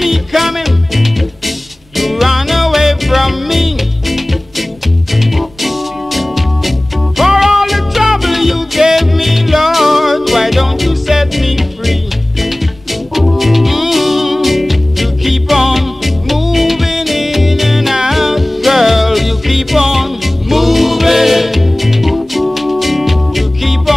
me coming.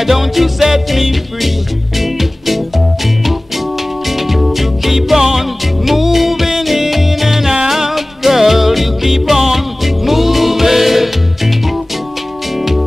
Why don't you set me free? You keep on moving in and out, girl. You keep on moving.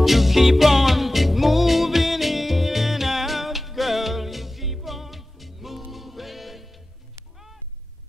You keep on moving in and out, girl. You keep on moving.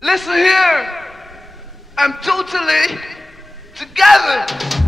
Listen here. I'm totally together.